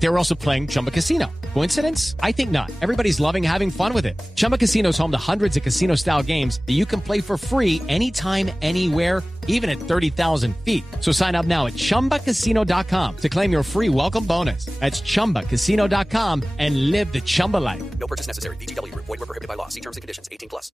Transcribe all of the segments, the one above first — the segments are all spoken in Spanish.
They were also playing Chumba Casino. Coincidence? I think not. Everybody's loving having fun with it. Chumba Casino is home to hundreds of casino style games that you can play for free anytime, anywhere, even at 30,000 feet. So sign up now at chumbacasino.com to claim your free welcome bonus. That's chumbacasino.com and live the Chumba life. No purchase necessary. BGW. Void were prohibited by law. See terms and conditions. 18 plus.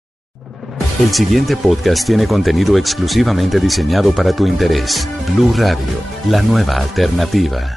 El siguiente podcast tiene contenido exclusivamente diseñado para tu interés. Blue Radio, la nueva alternativa.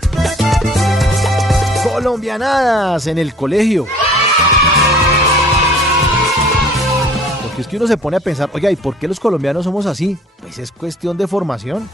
Colombianadas en el colegio. Porque es que uno se pone a pensar, oiga, ¿y por qué los colombianos somos así? Pues es cuestión de formación.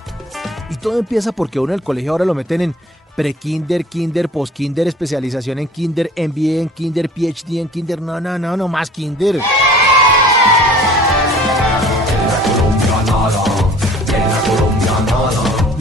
Y todo empieza porque uno en el colegio ahora lo meten en pre-kinder, kinder, post-kinder, especialización en kinder, MBA en kinder, PhD en kinder. No, no, no, no más kinder.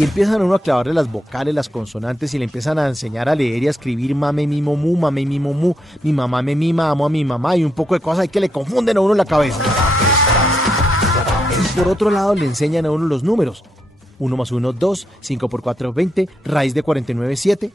Y empiezan a uno a clavarle las vocales, las consonantes y le empiezan a enseñar a leer y a escribir mame, mimo, mu, mame, mimo, mu, mi mamá me mima, amo a mi mamá y un poco de cosas que le confunden a uno la cabeza. Y por otro lado le enseñan a uno los números. 1 más 1, 2, 5 por 4, 20, raíz de 49, 7.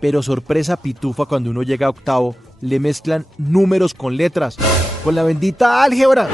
Pero sorpresa pitufa cuando uno llega a octavo, le mezclan números con letras, con la bendita álgebra.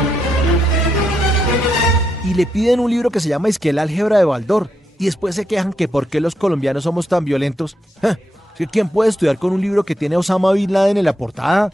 Y le piden un libro que se llama Isquel Álgebra de Baldor. Y después se quejan que por qué los colombianos somos tan violentos. Ja, ¿que ¿Quién puede estudiar con un libro que tiene Osama Bin Laden en la portada?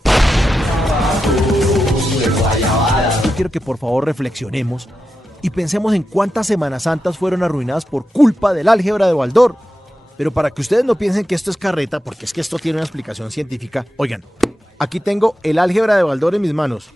Yo quiero que por favor reflexionemos y pensemos en cuántas Semanas Santas fueron arruinadas por culpa del álgebra de Baldor. Pero para que ustedes no piensen que esto es carreta, porque es que esto tiene una explicación científica, oigan, aquí tengo el álgebra de Baldor en mis manos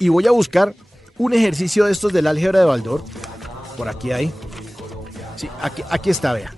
y voy a buscar un ejercicio de estos del álgebra de Baldor. Por aquí hay. Sí, aquí, aquí está, vea.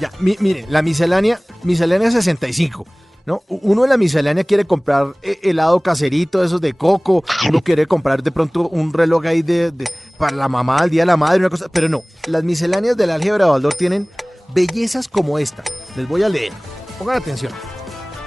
Ya, mi- miren, la miscelánea, miscelánea 65. ¿no? Uno en la miscelánea quiere comprar eh, helado caserito, esos de coco. Uno quiere comprar de pronto un reloj ahí de, para la mamá, el día de la madre, una cosa. Pero no, las misceláneas del álgebra de Baldor tienen bellezas como esta. Les voy a leer. Pongan atención.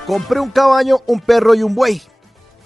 Compré un caballo, un perro y un buey.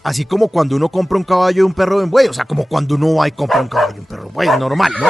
Así como cuando uno compra un caballo y un perro y un buey. O sea, como cuando uno va y compra un caballo y un perro y un buey. Normal, ¿no?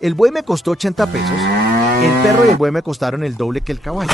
El buey me costó 80 pesos. El perro y el buey me costaron el doble que el caballo.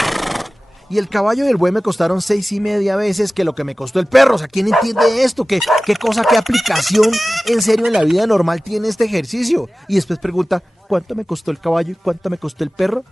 Y el caballo y el buey me costaron seis y media veces que lo que me costó el perro. O sea, ¿quién entiende esto? ¿Qué, qué cosa, qué aplicación en serio en la vida normal tiene este ejercicio? Y después pregunta, ¿cuánto me costó el caballo y cuánto me costó el perro?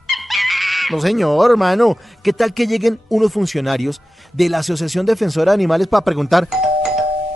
No, señor, hermano. ¿Qué tal que lleguen unos funcionarios de la Asociación Defensora de Animales para preguntar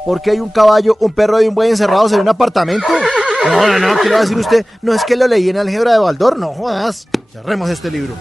por qué hay un caballo, un perro y un buey encerrados en un apartamento? No, no, no, ¿qué decir usted? No es que lo leí en Álgebra de Baldor, no jodas. Cerremos este libro.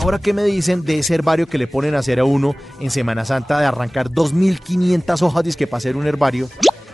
Ahora, ¿qué me dicen de ese herbario que le ponen a hacer a uno en Semana Santa de arrancar 2.500 hojas disque para hacer un herbario?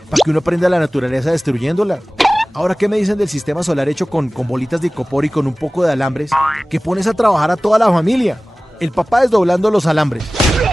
Para que uno aprenda la naturaleza destruyéndola. Ahora, ¿qué me dicen del sistema solar hecho con, con bolitas de icopor y con un poco de alambres? Que pones a trabajar a toda la familia. El papá desdoblando los alambres.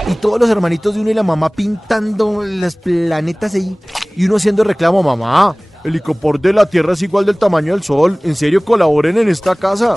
Y todos los hermanitos de uno y la mamá pintando los planetas ahí. Y uno haciendo reclamo, mamá. El icopor de la Tierra es igual del tamaño del Sol. En serio, colaboren en esta casa.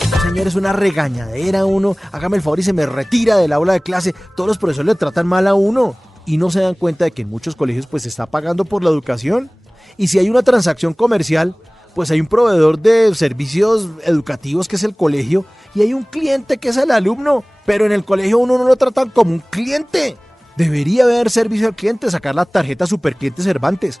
Es una regañadera uno. Hágame el favor y se me retira del aula de clase. Todos los profesores le tratan mal a uno. Y no se dan cuenta de que en muchos colegios pues se está pagando por la educación. Y si hay una transacción comercial, pues hay un proveedor de servicios educativos que es el colegio y hay un cliente que es el alumno. Pero en el colegio uno no lo tratan como un cliente. Debería haber servicio al cliente, sacar la tarjeta Supercliente Cervantes,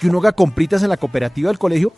que uno haga compritas en la cooperativa del colegio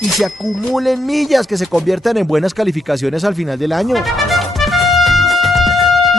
y se acumulen millas que se conviertan en buenas calificaciones al final del año.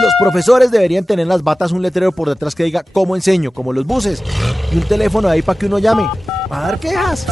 Los profesores deberían tener en las batas un letrero por detrás que diga cómo enseño, como los buses, y un teléfono ahí para que uno llame. ¿Va a dar quejas?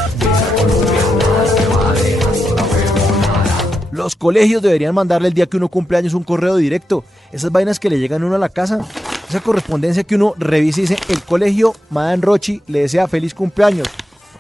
Los colegios deberían mandarle el día que uno cumple años un correo directo. Esas vainas que le llegan uno a la casa. Esa correspondencia que uno revisa y dice, el colegio Madame Rochi le desea feliz cumpleaños.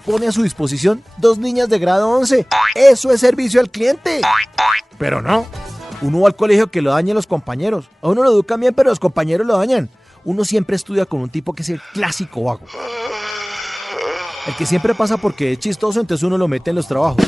Pone a su disposición dos niñas de grado 11. Eso es servicio al cliente. Pero no. Uno va al colegio que lo dañen los compañeros. A uno lo educan bien, pero los compañeros lo dañan. Uno siempre estudia con un tipo que es el clásico vago. El que siempre pasa porque es chistoso, entonces uno lo mete en los trabajos.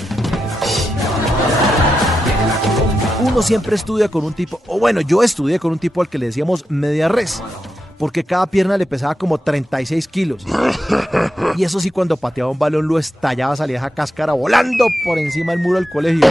Uno siempre estudia con un tipo, o bueno, yo estudié con un tipo al que le decíamos media res, porque cada pierna le pesaba como 36 kilos. Y eso sí, cuando pateaba un balón lo estallaba, salía esa cáscara volando por encima del muro del colegio.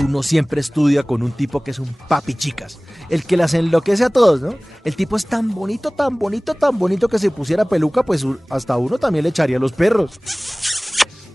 Uno siempre estudia con un tipo que es un papi chicas, el que las enloquece a todos, ¿no? El tipo es tan bonito, tan bonito, tan bonito que si pusiera peluca, pues hasta uno también le echaría los perros.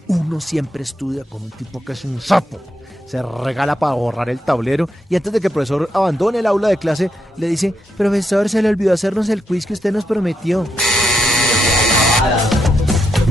Uno siempre estudia con un tipo que es un sapo. Se regala para borrar el tablero y antes de que el profesor abandone el aula de clase, le dice, profesor, se le olvidó hacernos el quiz que usted nos prometió.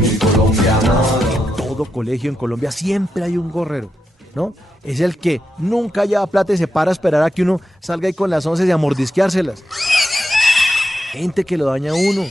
En todo colegio en Colombia siempre hay un gorrero, ¿no? Es el que nunca lleva plata y se para a esperar a que uno salga ahí con las once y a mordisqueárselas. Gente que lo daña a uno.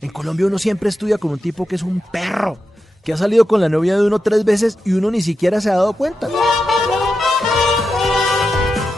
En Colombia uno siempre estudia con un tipo que es un perro, que ha salido con la novia de uno tres veces y uno ni siquiera se ha dado cuenta.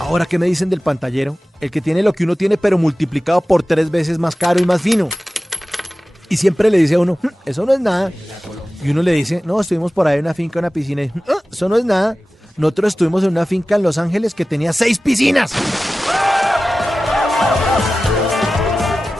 Ahora, ¿qué me dicen del pantallero? El que tiene lo que uno tiene, pero multiplicado por tres veces más caro y más fino. Y siempre le dice a uno, "Mm, eso no es nada. Y uno le dice, no, estuvimos por ahí en una finca, una piscina. Y, "Ah, eso no es nada. Nosotros estuvimos en una finca en Los Ángeles que tenía seis piscinas.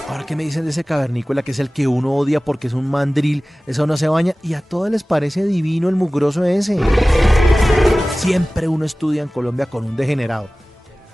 Ahora, ¿qué me dicen de ese cavernícola que es el que uno odia porque es un mandril? Eso no se baña. Y a todos les parece divino el mugroso ese. Siempre uno estudia en Colombia con un degenerado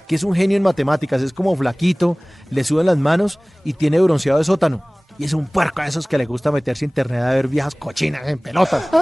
que es un genio en matemáticas, es como flaquito, le suben las manos y tiene bronceado de sótano. Y es un puerco a esos que le gusta meterse a internet a ver viejas cochinas en pelotas.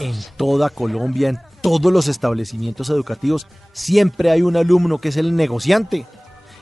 En toda Colombia, en todos los establecimientos educativos, siempre hay un alumno que es el negociante.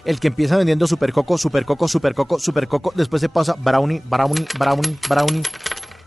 El que empieza vendiendo supercoco, supercoco, supercoco, supercoco, después se pasa brownie, brownie, brownie, brownie.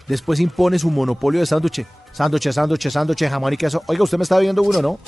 Después impone su monopolio de sándwich. Sándwich, sándwich, sándwich, jamón y queso. Oiga, usted me está viendo uno, ¿no?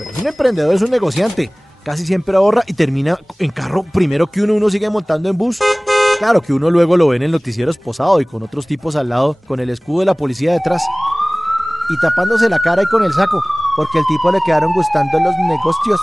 Pero es un emprendedor, es un negociante. Casi siempre ahorra y termina en carro primero que uno, uno sigue montando en bus. Claro que uno luego lo ve en el noticiero esposado y con otros tipos al lado, con el escudo de la policía detrás. Y tapándose la cara y con el saco, porque al tipo le quedaron gustando los negocios.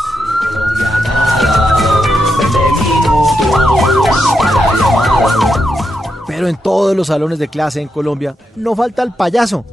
Pero en todos los salones de clase en Colombia no falta el payaso,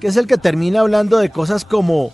que es el que termina hablando de cosas como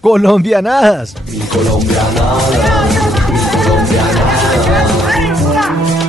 colombianadas.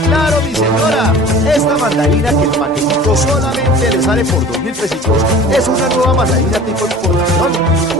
Claro, mi señora, esta mandarina que el paquetico solamente le sale por dos mil pesitos es una nueva mandarina tipo importación.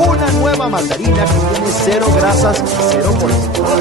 Una nueva mandarina que tiene cero grasas y cero colesterol.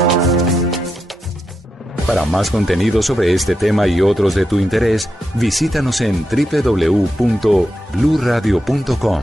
Para más contenido sobre este tema y otros de tu interés, visítanos en www.bluradio.com.